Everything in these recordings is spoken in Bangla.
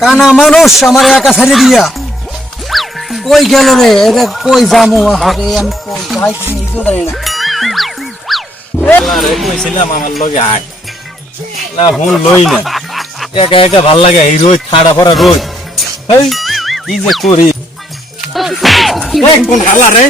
কানা মানুষ আমার একা ছাড়ি দিয়া। কই গেল রে? এটা কই যামু আরে আমি কই যাইছি নিজেও জানি না। আরে কইছিলাম আমার লগে আয়। না ফোন লই না। একা একা ভালো লাগে এই রোজ ঠাড়া পড়া রোজ। এই কি যে করি? কোন হালা রে?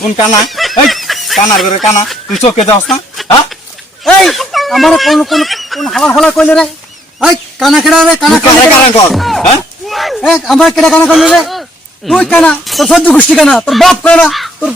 কোন কানা? এই কানার করে কানা। তুই চোখে যাস না? হ্যাঁ এই আমার কোন কোন কোন হালা হালা কইলে রে? এই কানা কেডা রে? কানা কানা কর। আমার কেডা কানা কইলে রে? তুই কানা? তোর সহ্য গোষ্ঠী কানা? তোর বাপ কানা? তোর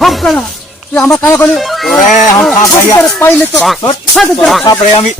সব কানা? তুই আমার কানা ভাইয়া। পাইলে তো আমি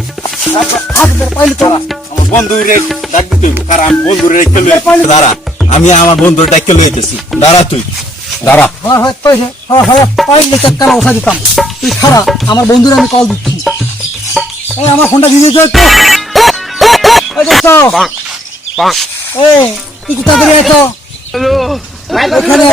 পাইলে তো আমার বন্ধু রে ডাক দিতে কারণ আমি বন্ধু রে ডাকতে লই দাঁড়া আমি আমার বন্ধু ডাকতে লইতেছি দাঁড়া তুই দাঁড়া। হ্যাঁ হ্যাঁ পাইলে হ্যাঁ হ্যাঁ পাইলে চাক্কানা ওঠা দিতাম। তুই খারাপ আমার বন্ধুরা আমি কল দিচ্ছি। আমার ফোনটা দিয়ে দিয়েছ একটু এই তুই তাড়াতাড়ি আছো ওখানে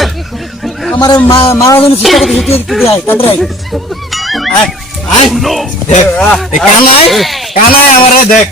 আমার মা- মারার জন্য চেষ্টা করতে যেতে একটু আয় তাড়াতাড়ি আয়। আয় আয়। দেখ কানাই কানাই আমারে দেখ।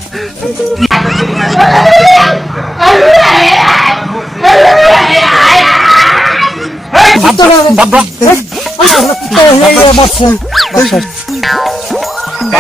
বাবা।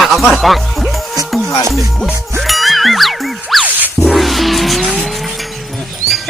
আবার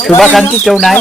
শুভাকাঙ্ক্ষী কেউ নাই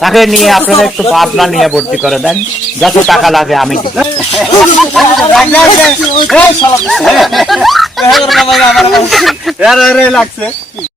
তাকে নিয়ে আপনারা একটু পাবনা নিয়ে ভর্তি করে দেন যত টাকা লাগে আমি লাগছে